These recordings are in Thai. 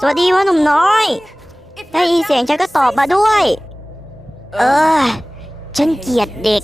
สวัสดีว่าหนุ่มน้อย ได้ยินเสียงฉันก็ตอบมาด้วย เออ ฉันเกลียดเด็ก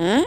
หืม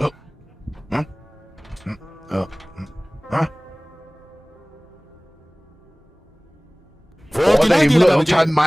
อ ฮะโฟร์ได้ที่เพื่เรื่ออนงขขอองงฉัฉันนไหม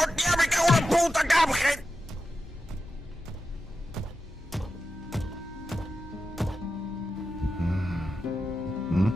Oddiamo che una puta capre! อืม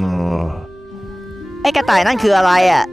เออไอ้กระต่ายนั่นคืออะไรอะ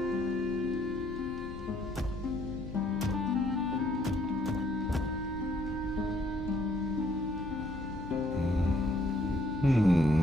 อืม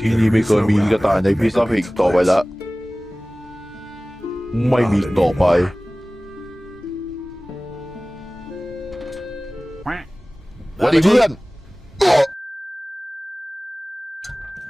ที่นี่ไม่เคยมีกระต่ายในพิซซ่าพิกต่อไปแล้วไม่มีต่อไป วันนี้เพื่อน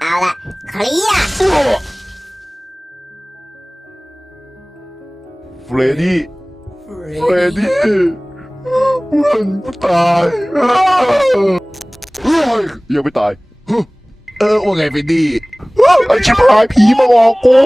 เอาละเคลียร์เฟรดดี้ เฟรดดี้มันตายเฮ้ยยังไม่ตาย เออว่าไงเฟรดดี้ไอชิบหายผีมาบอกกู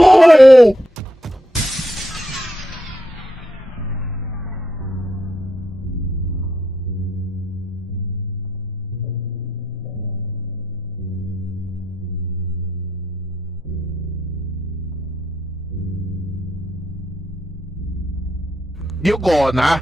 เดี๋ยวก่อนนะ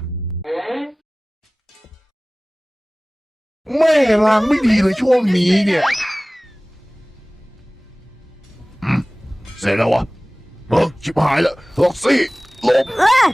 แม่ลางไม่ดีเลยช่วงนี้เนี่ยอืมเสร็จแล้ววะเออชิบหายแล้วล็อกซี่หลบเออ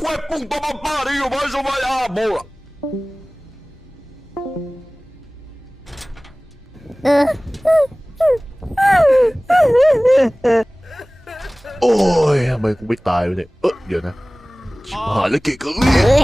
Fue punto papà, io voglio mai a bola! โโอ้ยทำไมกูไม่ตายวะเนี่ย เออเดี๋ยวนะชิบหายแล้วเกะกะเลี่ยเฮ้ย